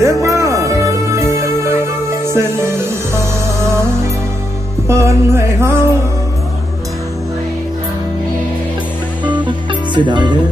สียงมาเส้นทางเพิ่นให้เฮาเสียดายเด้อ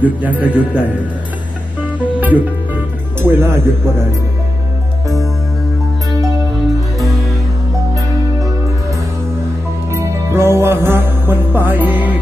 หยุดยังก็หยุดได้หยุดเวลาหยุดบ่ได้เพราะว่าหักมันไป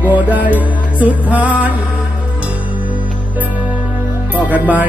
บ่ได้สุดท้าย ใหม่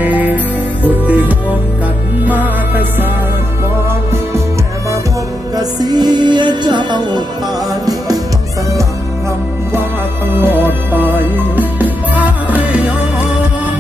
บุตรที่ร่วมกันมาแต่สายก่อนแค่มาพบก็เสียเจ้าไปต้องสลับคำว่าตลอดไปอ้ายยอม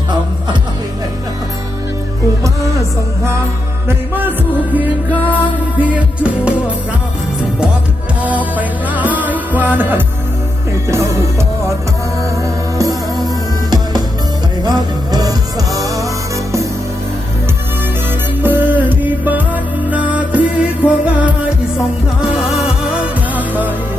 จำอ้ายได้นะกูมาส่งทางได้มาสู่พีานให้เจ้าพ่อทาน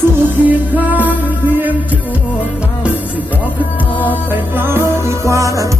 สู่เคียงข้างเพียงชั่วคราวสิบอกขึ้นต่อไปเปล่าดีกว่านั้น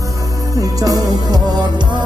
ให้เจ้าขอลา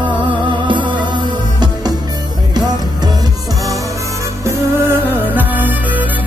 ให้ฮักเพิ่นสาวเดินาง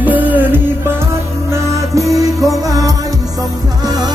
เมื่อนี้บัดหน้าที่ของอายสำคัญ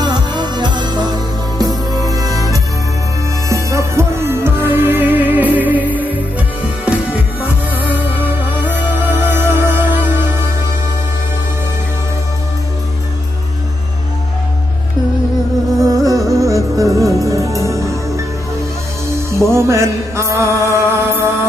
บ่แม่นอา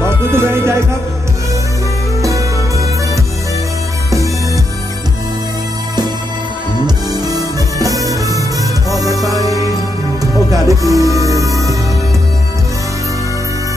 ขอบคุณทุกแรงใจครับพอกันไปโอกาสได้ดี